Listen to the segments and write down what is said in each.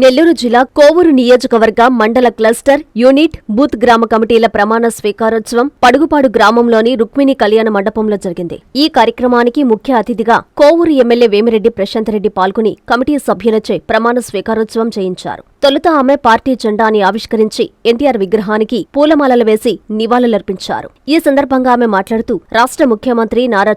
నెల్లూరు జిల్లా కోవూరు నియోజకవర్గ మండల క్లస్టర్ యూనిట్ బూత్ గ్రామ కమిటీల ప్రమాణ స్వీకారోత్సవం పడుగుపాడు గ్రామంలోని రుక్మిణి కళ్యాణ మండపంలో జరిగింది. ఈ కార్యక్రమానికి ముఖ్య అతిథిగా కోవూరు ఎమ్మెల్యే వేమిరెడ్డి ప్రశాంత్ రెడ్డి పాల్గొని కమిటీ సభ్యులచే ప్రమాణ స్వీకారోత్సవం చేయించారు. తొలుత ఆమె పార్టీ జెండాని ఆవిష్కరించి ఎన్టీఆర్ విగ్రహానికి పూలమాలలు వేసి నివాళులర్పించారు. ఈ సందర్భంగా ఆమె మాట్లాడుతూ రాష్ట్ర ముఖ్యమంత్రి నారా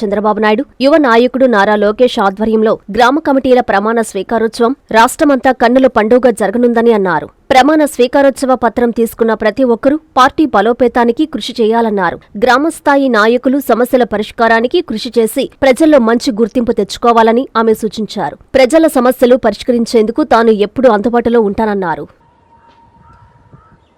చంద్రబాబు నాయుడు యువ నాయకుడు నారా లోకేష్ ఆధ్వర్యంలో గ్రామ కమిటీల ప్రమాణ స్వీకారోత్సవం రాష్ట్రమంతా కన్నుల పండుగ జరగనుందని అన్నారు. ప్రమాణ స్వీకారోత్సవ పత్రం తీసుకున్న ప్రతి ఒక్కరూ పార్టీ బలోపేతానికి కృషి చేయాలన్నారు. గ్రామస్థాయి నాయకులు సమస్యల పరిష్కారానికి కృషి చేసి ప్రజల్లో మంచి గుర్తింపు తెచ్చుకోవాలని ఆమె సూచించారు. ప్రజల సమస్యలు పరిష్కరించేందుకు తాను ఎప్పుడూ అందుబాటులో ఉంటానన్నారు.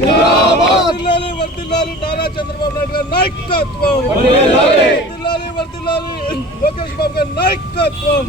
వర్దిల్లాలి వర్దిల్లాలి నారా చంద్రబాబు నాయుడు గారి నాయకత్వం వర్దిల్లాలి వర్దిల్లాలి లోకేష్ బాబు గారి నాయకత్వం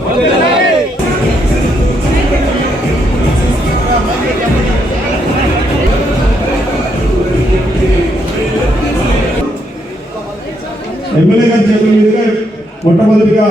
ఎమ్మెల్యే గారి చేతుల మీదుగా మొట్టమొదటిగా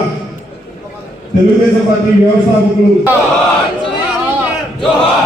తెలుగుదేశం పార్టీ వ్యవస్థాపకులు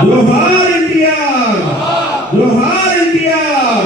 జోహార్ ఎన్టీఆర్. జోహార్ ఎన్టీఆర్.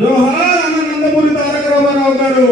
జోహార్ అన్న నందమూరి తారక రామారావు గారు.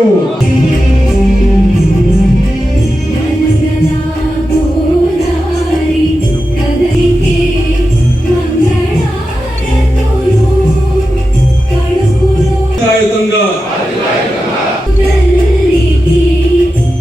తల్లికి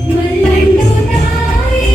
మల్లండుతాయి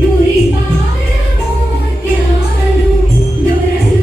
మురిపాల మోత్యాలు దొరలు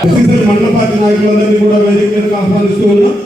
ఎస్టీసీఎల్ మండల పార్టీ నాయకులందరినీ కూడా వేదిక మీదకి ఆహ్వానిస్తూ ఉన్నాం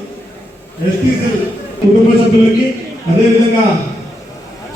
ఎస్టీసీఎల్ కుటుంబ సభ్యులకి అదేవిధంగా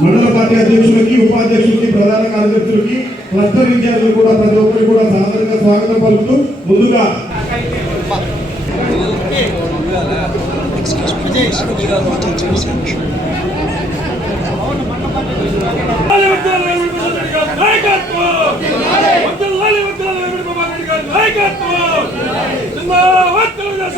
మండల పార్టీ అధ్యక్షులకి ఉపాధ్యక్షులకి ప్రధాన కార్యదర్శులకి క్లస్టర్ విద్యార్థులు కూడా ప్రతి ఒక్కరు కూడా సాధారణంగా స్వాగతం పలుకుతూ ముందుగా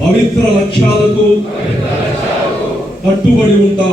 పవిత్ర లక్ష్యాలకు కట్టుబడి ఉంటా.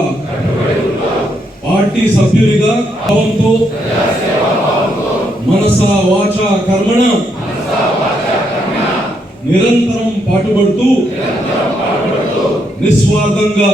పార్టీ సభ్యునిగా భావంతో మనస వాచ కర్మణ. నిరంతరం పాటుపడుతూ నిస్వార్థంగా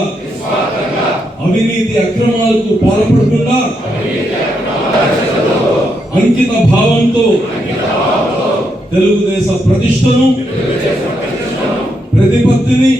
అవినీతి అక్రమాలకు పాల్పడకుండా అంకిత భావంతో తెలుగుదేశ ప్రతిష్టను ప్రతిపత్తిని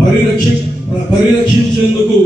పరిరక్షి పరిరక్షించేందుకు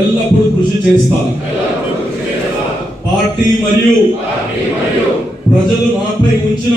ఎల్లప్పుడూ కృషి చేస్తాను. పార్టీ మరియు ప్రజలు నాపై ఉంచిన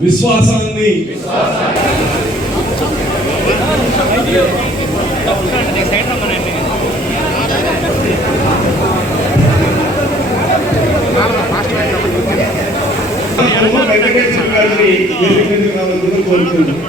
విశ్వాసాన్ని కోరుకుంటున్నాను గారిని వేదిక మీదకి రావాల్సిందిగా కోరుతున్నాం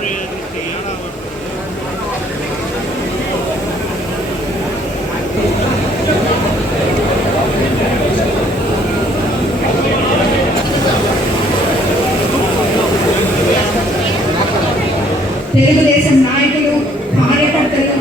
తెలుగుదేశం నాయకులు కార్యకర్తలు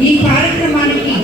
ఈ కార్యక్రమానికి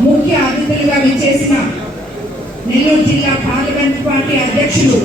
ముఖ్య అతిథులుగా విచ్చేసిన నెల్లూరు జిల్లా పార్లమెంట్ పార్టీ అధ్యక్షులు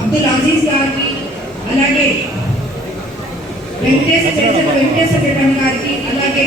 అబ్దుల్ అజీజ్ గారికి అలాగే వెంకటేశ్వర వెంకటేశ్వర గారికి అలాగే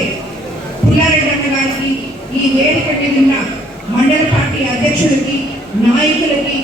పుల్లారెడ్డి గారికి ఈ వేడుకటి నిన్న మండల పార్టీ అధ్యక్షులకి నాయకులకి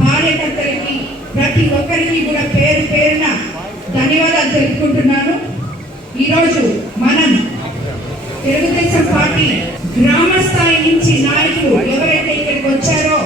కార్యకర్తలకి ప్రతి ఒక్కరికి కూడా పేరు పేరున ధన్యవాదాలు తెలుపుకుంటున్నాను. ఈరోజు మనం తెలుగుదేశం పార్టీ గ్రామ స్థాయి నుంచి నాయకులు ఎవరైతే ఇక్కడికి వచ్చారో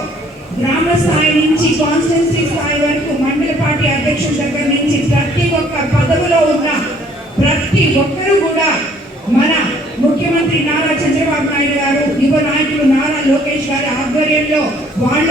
గ్రామ స్థాయి నుంచి కాన్స్టిట్యున్సీ స్థాయి వరకు మండల పార్టీ అధ్యక్షుల దగ్గర నుంచి ప్రతి ఒక్క పదవిలో ఉన్న ప్రతి ఒక్కరూ కూడా మన ముఖ్యమంత్రి నారా చంద్రబాబు నాయుడు గారు యువ నాయకులు నారా లోకేష్ గారి ఆధ్వర్యంలో వాళ్ళ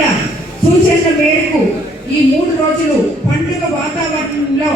సూచనల మేరకు ఈ మూడు రోజులు పండుగ వాతావరణంలో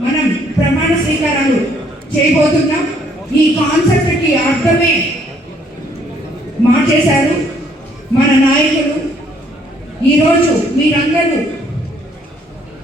మనం ప్రమాణ స్వీకారాలు చేయబోతున్నాం. ఈ కాన్సెప్ట్కి అర్థమే మార్చేశారు. మన నాయకులు ఈరోజు మీరందరూ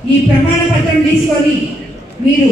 ఈ ప్రమాణ పత్రం తీసుకొని మీరు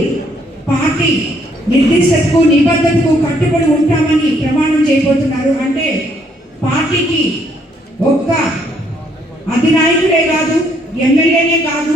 పార్టీ నిర్దిష్టతకు నిబద్ధతకు కట్టుబడి ఉంటామని ప్రమాణం చేయబోతున్నారు. అంటే పార్టీకి ఒక్క అధినాయకుడే కాదు ఎమ్మెల్యేనే కాదు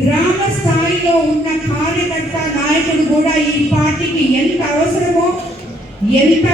గ్రామ స్థాయిలో ఉన్న కార్యకర్త నాయకుడు కూడా ఈ పార్టీకి ఎంత అవసరమో ఎంత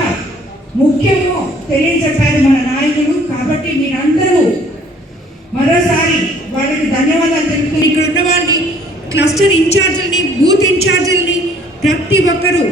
ముఖ్యమో తెలియజెప్పారు మన నాయకులు కాబట్టి మీరందరూ మరోసారి వాళ్ళకి ధన్యవాదాలు తెలుపుతూ ఇక్కడ ఉన్న క్లస్టర్ ఇన్ఛార్జీలని బూత్ ఇన్ఛార్జీలని ప్రతి ఒక్కరూ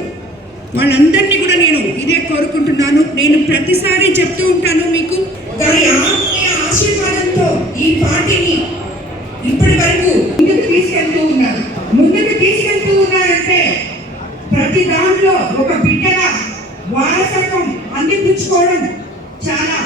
వాళ్ళందరినీ కూడా నేను ఇదే కోరుకుంటున్నాను. నేను ప్రతిసారి చెప్తూ ఉంటాను మీకు. దాని ఆత్మీయ ఆశీర్వాదంతో ఈ పార్టీని ఇప్పటి వరకు ముందుకు తీసుకెళ్తూ ఉన్నారు. ముందుకు తీసుకెళ్తూ ఉన్నారంటే ప్రతి దాంట్లో ఒక బిడ్డగా వారసత్వం అందిపుచ్చుకోవడం చాలా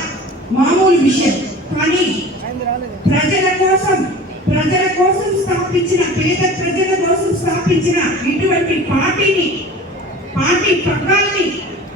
మామూలు విషయం. కానీ ప్రజల కోసం ప్రజల కోసం స్థాపించిన పేద ప్రజల కోసం స్థాపించిన ఇటువంటి పార్టీని పార్టీ పగ్గాల్ని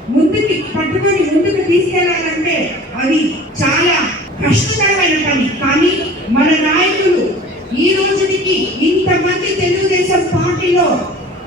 ముందుకి పట్టుకొని ముందుకు తీసుకెళ్ళాలంటే అది చాలా కష్టతరమైన పని. కానీ మన నాయకులు ఈ రోజుకి ఇంతమంది తెలుగుదేశం పార్టీలో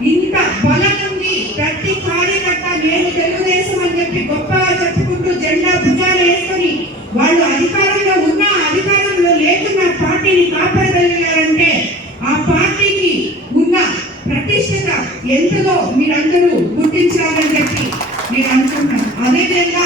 ఇంత బలం ఉంది ప్రతి కార్యకర్త నేను తెలుగుదేశం అని చెప్పి గొప్పగా చెప్పుకుంటూ జెండా భుజాలు వేసుకొని వాళ్ళు అధికారంలో ఉన్న అధికారంలో లేకున్నా పార్టీని కాపాడగలిగారంటే ఆ పార్టీకి ఉన్న ప్రతిష్టత ఎంతదో మీరందరూ గుర్తించాలని చెప్పి నేను అనుకుంటున్నాను. అదేవిధంగా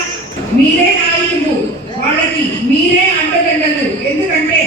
మీరే నాయకులు వాళ్ళకి మీరే అండదండలు. ఎందుకంటే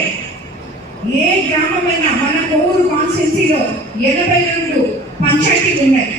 ఏ గ్రామమైనా మన కోవూరు కాన్స్టిట్యూన్సీలో ఎనభై రెండు పంచాయతీలు ఉన్నాయి.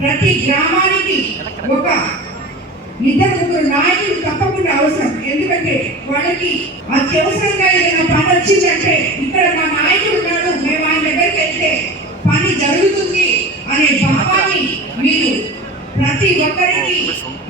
ప్రతి గ్రామానికి ఒక ఇద్దరు ముగ్గురు నాయకులు తప్పకుండా అవసరం. ఎందుకంటే వాళ్ళకి అత్యవసరంగా ఏదైనా పని వచ్చిందంటే ఇక్కడ మా నాయకుడు ఉన్నాడు మేము ఆయన దగ్గరికి వెళ్తే పని జరుగుతుంది అనే భావాన్ని మీరు ప్రతి ఒక్కరికి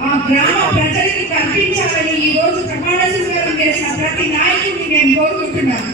ఆ గ్రామ ప్రజలకి కల్పించాలని ఈ రోజు ప్రమాణ స్వీకారం చేసిన ప్రతి నాయకుడిని నేను కోరుకుంటున్నాను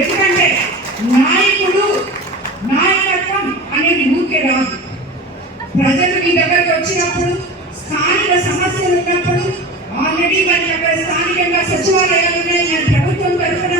ఎందుకంటే నాయకుడు నాయకత్వం అనేది ఊరికే రాదు ప్రజలు మీ దగ్గరకు వచ్చినప్పుడు స్థానిక సమస్యలు ఉన్నప్పుడు ఆల్రెడీ మనకి అక్కడ స్థానికంగా సచివాలయాలు ఉన్నాయి మన ప్రభుత్వం తరఫున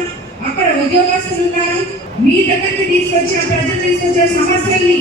అక్కడ ఉద్యోగస్తులు ఉన్నారు మీ దగ్గరికి తీసుకొచ్చిన ప్రజలు తీసుకొచ్చిన సమస్యల్ని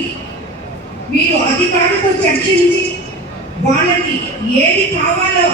మీరు అధికారులతో చర్చించి వాళ్ళకి ఏది కావాలో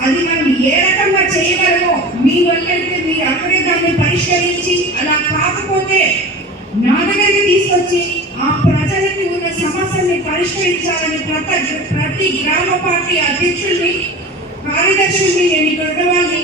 అది మనం ఏ రకంగా చేయగలమో మీ వల్లైతే మీరు అక్కడే దాన్ని పరిష్కరించి అలా కాకపోతే నా దగ్గరికి తీసుకొచ్చి ఆ ప్రజలకి ఉన్న సమస్యల్ని పరిష్కరించాలని ప్రతి ప్రతి గ్రామ పార్టీ అధ్యక్షుల్ని కార్యదర్శుల్ని నేను ఇక్కడ వాళ్ళని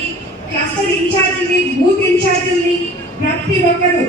క్లస్టర్ ఇన్ఛార్జిల్ని బూత్ ఇన్ఛార్జిల్ని ప్రతి ఒక్కరు.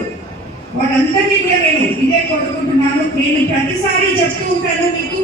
వాళ్ళందరినీ కూడా నేను ఇదే కోరుకుంటున్నాను. నేను ప్రతిసారి చెప్తూ ఉంటాను మీకు.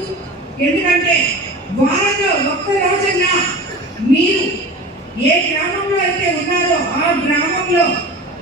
ఎందుకంటే వారంలో ఒక్క రోజున మీరు ఏ గ్రామంలో అయితే ఉన్నారో ఆ గ్రామంలో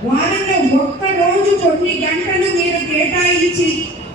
వారంలో ఒక్క రోజు కొన్ని గంటలు మీరు కేటాయించి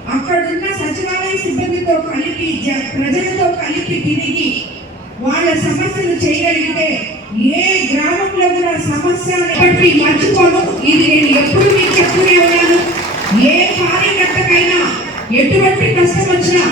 అక్కడున్న సచివాలయ సిబ్బందితో కలిపి జ- ప్రజలతో కలిపి తిరిగి వాళ్ళ సమస్యలు చేయగలిగితే ఏ గ్రామంలో కూడా సమస్య ఎప్పటికీ మర్చిపోను. ఇది నేను ఎప్పుడు మీకు చెప్తూనే ఉన్నాను. ఏ కార్యకర్తకైనా ఎటువంటి కష్టం వచ్చినా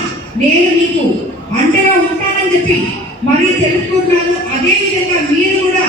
నేను మీకు అండగా ఉంటానని చెప్పి మరీ తెలుసుకుంటున్నాను అదేవిధంగా మీరు కూడా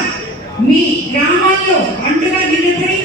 మీ గ్రామాల్లో అండగా నిలబడి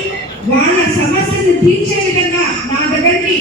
వాళ్ళ సమస్యను తీర్చే విధంగా నా దగ్గరికి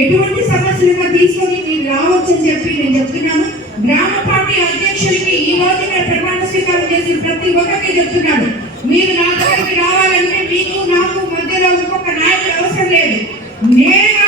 ఎటువంటి సమస్యలుగా తీసుకొని మీరు రావచ్చని చెప్పి నేను చెప్తున్నాను. గ్రామ పార్టీ అధ్యక్షుడికి రోజు నేను ప్రమాణ స్వీకారం చేసిన ప్రతి ఒక్కరికి చెప్తున్నాను మీరు నా దగ్గరికి రావాలంటే మీకు నాకు మధ్యలో ఇంకొక నాయకుడు అవసరం లేదు. నేరుగా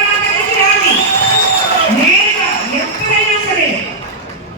ఎప్పుడైనా సరే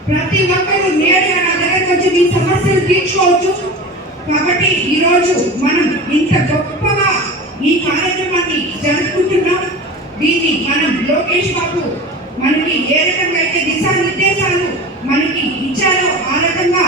ప్రతి ఒక్కరూ నేరుగా నా దగ్గరకు వచ్చి మీ సమస్యలు తీర్చుకోవచ్చు. కాబట్టి ఈరోజు మనం ఇంత గొప్పగా ఈ కార్యక్రమాన్ని జరుపుకుంటున్నాం. దీన్ని మనం లోకేష్ బాబు మనకి ఏ రకంగా అయితే దిశానిర్దేశాలు మనకి ఇచ్చారో ఆ రకంగా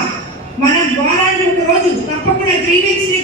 మనం వారానికి ఒక రోజు తప్పకుండా గ్రీవెన్స్ని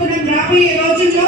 కూడా రాబోయే రోజుల్లో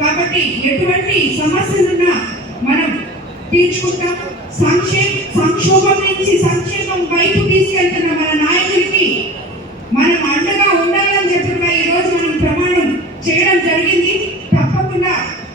కాబట్టి ఎటువంటి సమస్యలున్నా మనం తీర్చుకుంటాం. సంక్షేమ సంక్షోభం నుంచి సంక్షేమం వైపు తీసుకెళ్తున్న మన నాయకుడికి మనం అండగా ఉండాలని చెప్పి ఈ రోజు మనం ప్రమాణం చేయడం జరిగింది. తప్పకుండా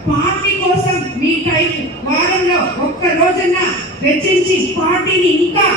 పార్టీ కోసం మీ టైం వారంలో ఒక్క రోజున వెచ్చించి పార్టీని ఇంకా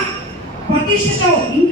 ప్రతిష్టతో ఇంకా